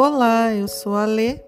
Olá, eu sou a Lê.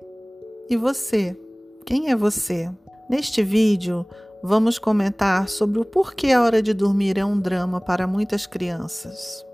E você? Quem é você? Neste vídeo, vamos comentar sobre o porquê a hora de dormir é um drama para muitas crianças.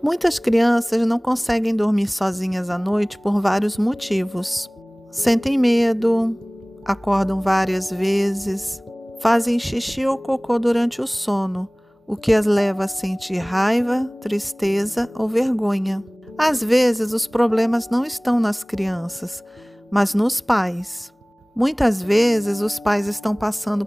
Muitas crianças não conseguem dormir sozinhas à noite por vários motivos. Sentem medo, acordam várias vezes, fazem xixi ou cocô durante o sono, o que as leva a sentir raiva, tristeza ou vergonha. Às vezes, os problemas não estão nas crianças, mas nos pais. Muitas vezes, os pais estão passando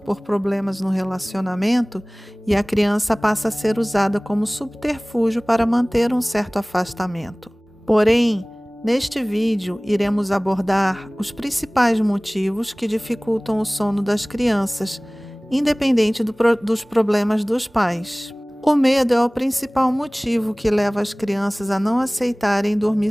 por problemas no relacionamento e a criança passa a ser usada como subterfúgio para manter um certo afastamento. Porém, neste vídeo, iremos abordar os principais motivos que dificultam o sono das crianças, independente do, dos problemas dos pais. O medo é o principal motivo que leva as crianças a não aceitarem dormir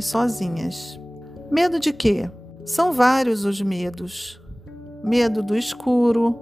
sozinhas. Medo de quê? São vários os medos: medo do escuro,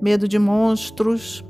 medo de monstros.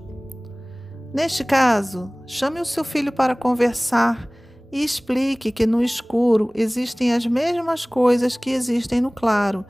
Neste caso, chame o seu filho para conversar e explique que no escuro existem as mesmas coisas que existem no claro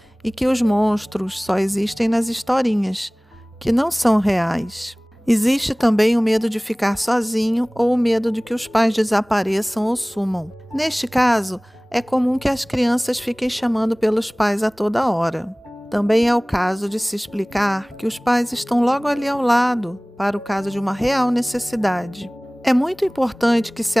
e que os monstros só existem nas historinhas, que não são reais. Existe também o medo de ficar sozinho ou o medo de que os pais desapareçam ou sumam. Neste caso, é comum que as crianças fiquem chamando pelos pais a toda hora. Também é o caso de se explicar que os pais estão logo ali ao lado, para o caso de uma real necessidade. É muito importante que se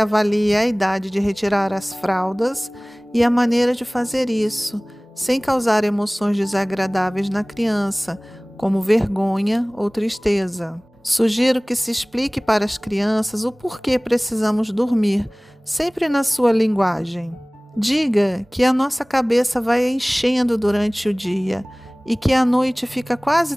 avalie a idade de retirar as fraldas e a maneira de fazer isso, sem causar emoções desagradáveis na criança, como vergonha ou tristeza. Sugiro que se explique para as crianças o porquê precisamos dormir, sempre na sua linguagem. Diga que a nossa cabeça vai enchendo durante o dia e que a noite fica quase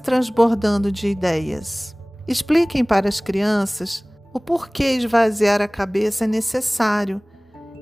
transbordando de ideias. Expliquem para as crianças o porquê esvaziar a cabeça é necessário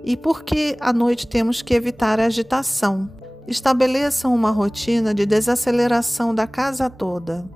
e por que à noite temos que evitar a agitação. Estabeleçam uma rotina de desaceleração da casa toda.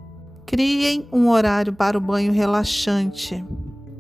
Criem um horário para o banho relaxante.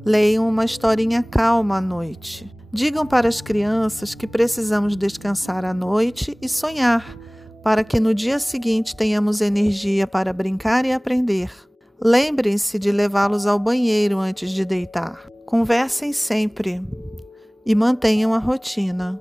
Leiam uma historinha calma à noite. Digam para as crianças que precisamos descansar à noite e sonhar, para que no dia seguinte tenhamos energia para brincar e aprender. Lembrem-se de levá-los ao banheiro antes de deitar. Conversem sempre e mantenham a rotina.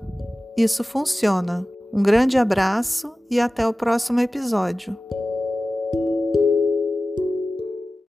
Isso funciona. Um grande abraço e até o próximo episódio.